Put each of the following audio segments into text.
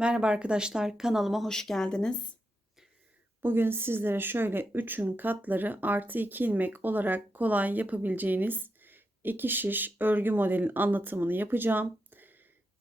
Merhaba arkadaşlar, kanalıma hoş geldiniz. Bugün sizlere şöyle 3'ün katları artı 2 ilmek olarak kolay yapabileceğiniz iki şiş örgü modelin anlatımını yapacağım.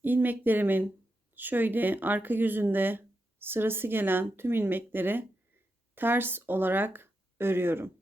İlmeklerimin şöyle arka yüzünde sırası gelen tüm ilmekleri ters olarak örüyorum.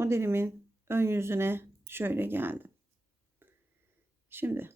Modelimin ön yüzüne şöyle geldim. Şimdi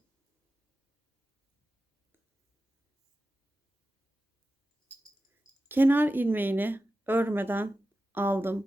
kenar ilmeğini örmeden aldım.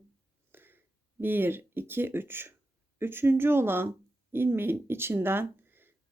1 2 3 üçüncü olan ilmeğin içinden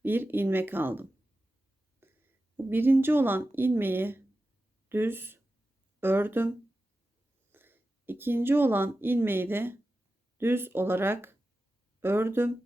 bir ilmek aldım. Bu birinci olan ilmeği düz ördüm. İkinci olan ilmeği de düz olarak ördüm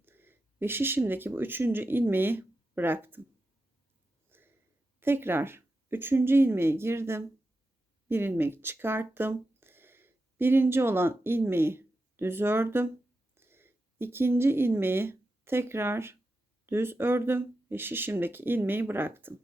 ve şişimdeki bu üçüncü ilmeği bıraktım. Tekrar üçüncü ilmeğe girdim. Bir ilmek çıkarttım. Birinci olan ilmeği düz ördüm. İkinci ilmeği tekrar düz ördüm ve şişimdeki ilmeği bıraktım.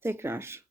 Tekrar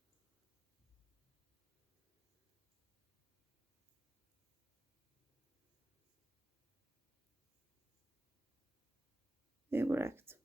ve bıraktım.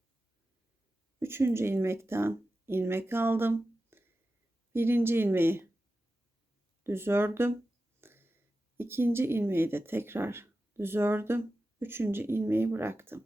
Üçüncü ilmekten ilmek aldım. Birinci ilmeği düz ördüm. İkinci ilmeği de tekrar düz ördüm. Üçüncü ilmeği bıraktım.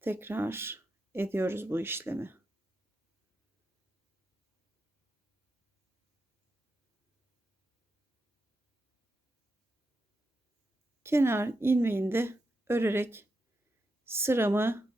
Tekrar ediyoruz bu işlemi. Kenar ilmeğinde örerek sıramı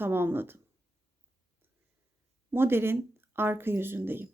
tamamladım. Modelin arka yüzündeyim.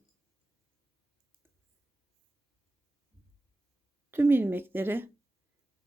Tüm ilmekleri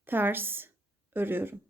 ters örüyorum.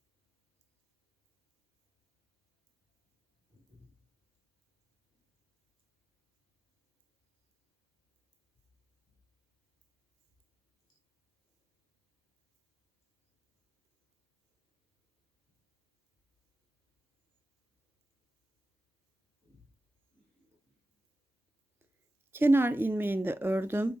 Kenar ilmeğini de ördüm.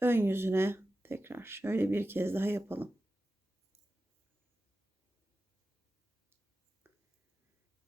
Ön yüzüne tekrar şöyle bir kez daha yapalım.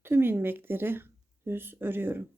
Tüm ilmekleri düz örüyorum.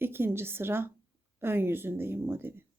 İkinci sıra ön yüzündeyim modelin.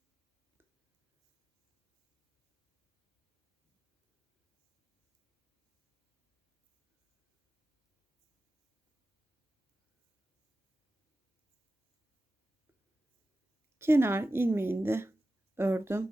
Kenar ilmeğinde ördüm.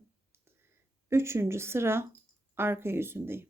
Üçüncü sıra arka yüzündeyim.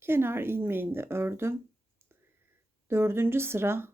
Kenar ilmeğinde ördüm. Dördüncü sıra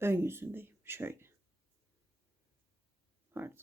ön yüzündeyim. Şöyle. Pardon.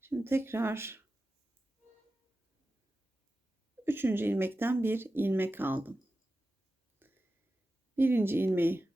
Şimdi tekrar üçüncü ilmekten bir ilmek aldım. Birinci ilmeği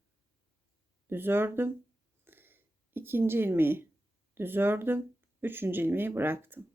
düz ördüm. ikinci ilmeği düz ördüm. Üçüncü ilmeği bıraktım.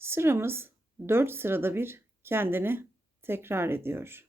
Sıramız 4 sırada bir kendini tekrar ediyor.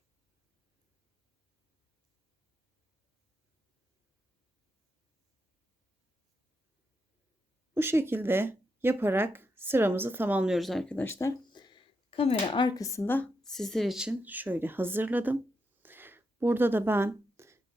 Bu şekilde yaparak sıramızı tamamlıyoruz arkadaşlar. Kamera arkasında sizler için şöyle hazırladım. Burada da ben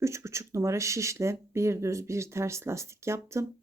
3,5 numara şişle bir düz bir ters lastik yaptım.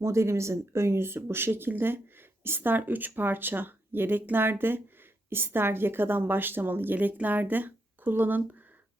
Modelimizin ön yüzü bu şekilde. İster 3 parça yeleklerde, ister yakadan başlamalı yeleklerde kullanın.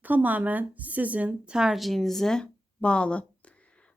Tamamen sizin tercihinize bağlı.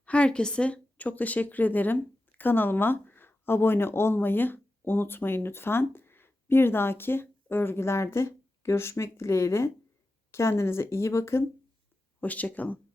Herkese çok teşekkür ederim. Kanalıma abone olmayı unutmayın lütfen. Bir dahaki örgülerde görüşmek dileğiyle. Kendinize iyi bakın. Hoşçakalın.